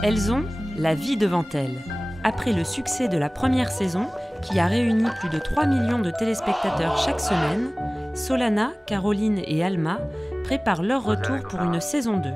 Elles ont la vie devant elles. Après le succès de la première saison, qui a réuni plus de 3 millions de téléspectateurs chaque semaine, Solana, Caroline et Alma préparent leur retour pour une saison 2.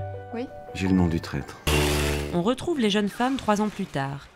J'ai le nom du traître. On retrouve les jeunes femmes trois ans plus tard.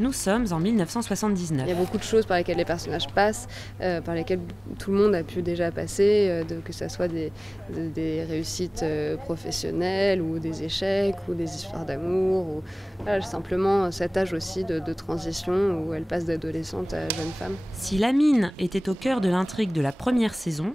Nous sommes en 1979. Il y a beaucoup de choses par lesquelles les personnages passent, euh, par lesquelles tout le monde a pu déjà passer, euh, de- que ce soit des, de- des réussites euh, professionnelles ou des échecs ou des histoires d'amour, ou voilà, simplement cet âge aussi de, de transition où elle passe d'adolescente à jeune femme. Si la mine était au cœur de l'intrigue de la première saison,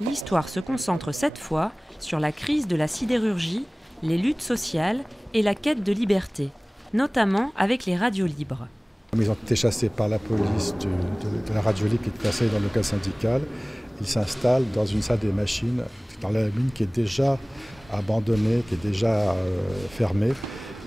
l'histoire se concentre cette fois sur la crise de la sidérurgie, les luttes sociales et la quête de liberté, notamment avec les radios libres. Ils ont été chassés par la police de, de la radio libre qui est placée dans le local syndical. Ils s'installent dans une salle des machines, dans la mine qui est déjà abandonnée, qui est déjà euh, fermée.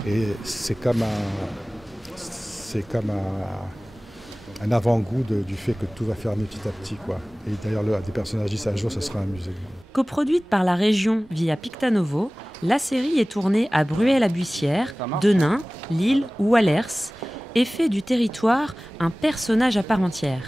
Et c'est comme un, c'est comme un, un avant-goût du fait que tout va fermer petit à petit. Quoi. Et d'ailleurs, des personnages disent un jour, ce sera un musée. Coproduite par la région via Pictanovo, la série est tournée à Bruay-la-Bussière, Denain, Lille ou Allers et fait du territoire un personnage à part entière.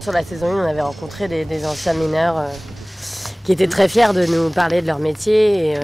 Sur la saison 1, on avait rencontré des, des anciens mineurs euh, qui étaient très fiers de nous parler de leur métier. Et, euh,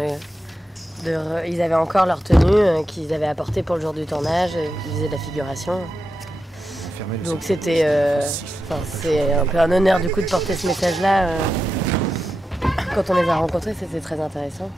de re- ils avaient encore leur tenue euh, qu'ils avaient apportée pour le jour du tournage. Ils faisaient de la figuration. Donc c'était euh, c'est un peu un honneur du coup de porter ce message-là. euh. Quand on les a rencontrés, c'était très intéressant.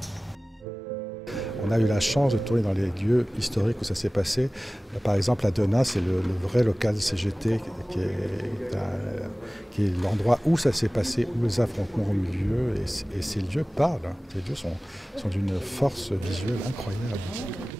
On a eu la chance de tourner dans les lieux historiques où ça s'est passé. Par exemple, à Denain, c'est le, vrai local CGT qui est, l'endroit où ça s'est passé, où les affrontements ont eu lieu. Et, et ces lieux parlent. hein. Ces lieux sont, sont d'une force visuelle incroyable.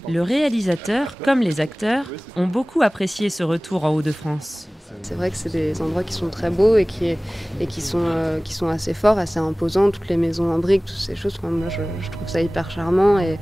Le réalisateur, comme les acteurs, ont beaucoup apprécié ce retour en Hauts-de-France. C'est vrai que c'est des endroits qui sont très beaux et euh, qui sont assez forts, assez imposants, toutes les maisons en briques, toutes ces choses. Moi, je, trouve ça hyper charmant et,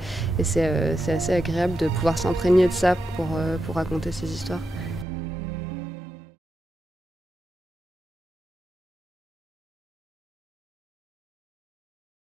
euh, c'est assez agréable de pouvoir s'imprégner de ça pour, euh, pour raconter ces histoires.